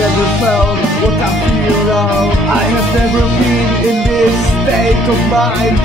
never felt what I feel now. I have never been in this state of mind.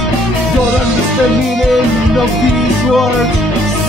Don't understand meaning of these words.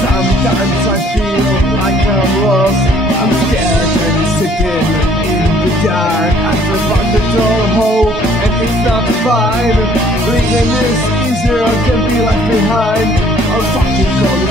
Sometimes I feel like I'm lost. I'm scared and sitting in the dark. I find the door hope and it's not fine. Living is easier, can be left behind. I'm fucking confused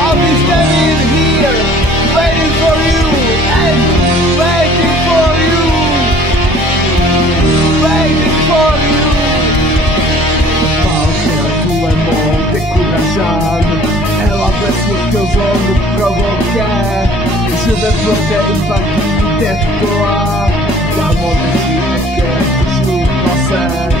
Protože infantní despoát, kamo nezvířské, šlupno se